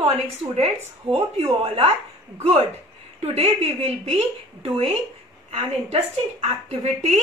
morning students. Hope you all are good. Today we will be doing an interesting activity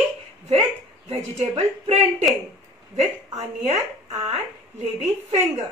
with vegetable printing with onion and lady finger.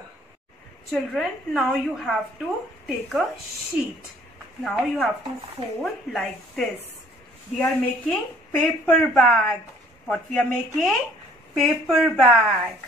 Children, now you have to take a sheet. Now you have to fold like this. We are making paper bag. What we are making? Paper bag.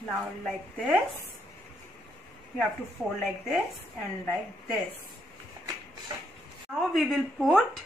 Now like this you have to fold like this and like this. Now we will put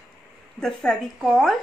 the Fevicol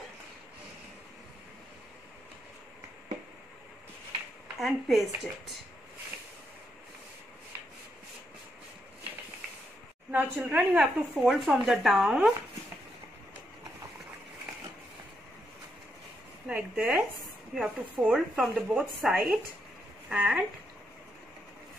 and paste it. Now children you have to fold from the down like this. You have to fold from the both side and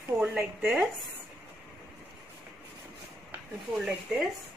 fold like this and fold like this.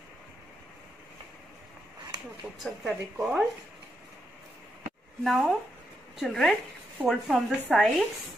Put some fevicol now children fold from the sides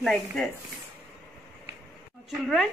like this. Now children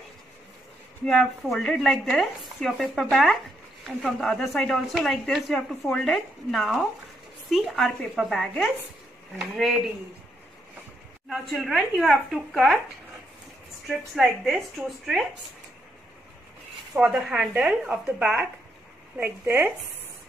you have folded like this your paper bag. And from the other side also like this you have to fold it. Now see our paper bag is ready. Now children you have to cut strips like this two strips for the handle of the bag like this.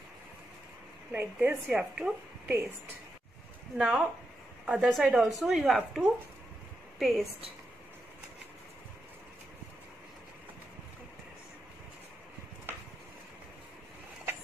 Like this you have to paste. Now other side also you have to paste.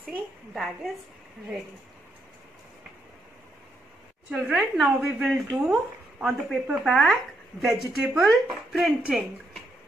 See bag is ready. Children now we will do on the paper bag vegetable printing.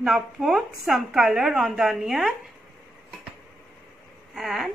Now put some color on the onion and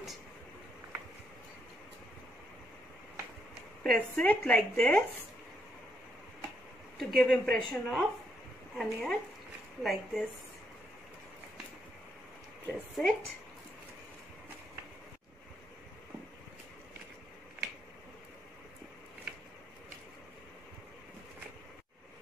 press it like this to give impression of onion like this. Press it.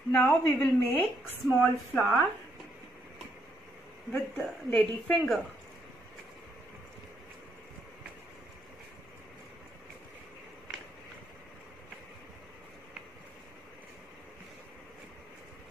Now we will make small flower with the lady finger.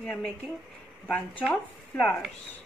We are making bunch of flowers.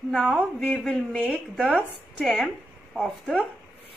Now we will make the stem of the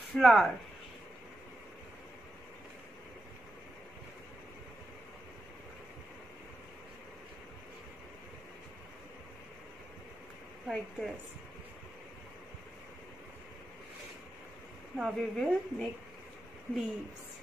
flower. Like this. Now we will make leaves.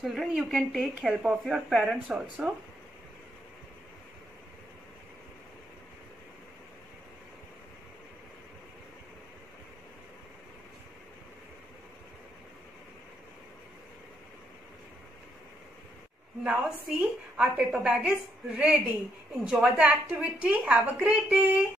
Children, you can take help of your parents also. Now see our paper bag is ready. Enjoy the activity. Have a great day.